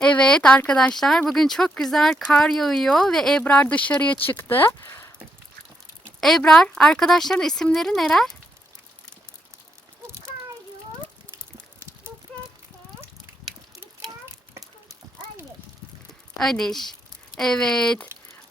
Evet arkadaşlar bugün çok güzel kar yağıyor ve Ebrar dışarıya çıktı. Ebrar arkadaşların isimleri neler? Aliş. Evet.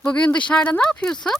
Bugün dışarıda ne yapıyorsun?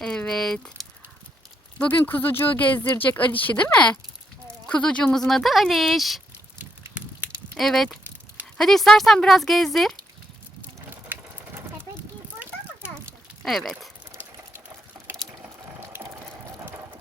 Evet. Bugün kuzucuğu gezdirecek Aliş'i değil mi? Evet. Kuzucuğumuzun adı Aliş. Evet. Hadi istersen biraz gezdir. Kalsın? Evet.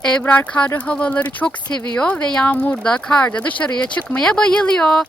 Ebrar karlı havaları çok seviyor ve yağmurda, karda dışarıya çıkmaya bayılıyor.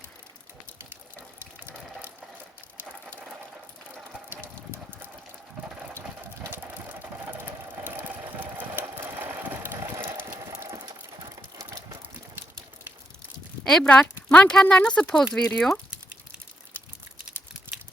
Ebrar, mankenler nasıl poz veriyor?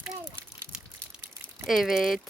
Böyle. Evet,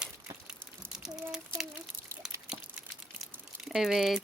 evet.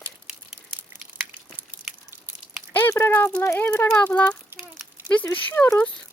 Ebrar abla, Ebrar abla. Biz üşüyoruz.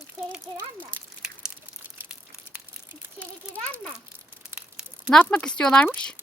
İçeri giren mi? İçeri giren mi? Ne yapmak istiyorlarmış?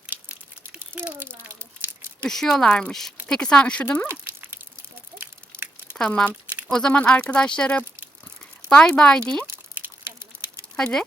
Üşüyorlarmış. Üşüyorlarmış. Peki sen üşüdün mü? Tamam. O zaman arkadaşlara bay bay deyin. Hadi. Bye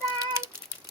bye.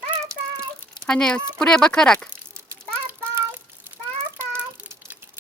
Bye bye. Hani buraya bakarak. Bye bye. Bye bye.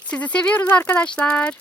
Sizi seviyoruz arkadaşlar.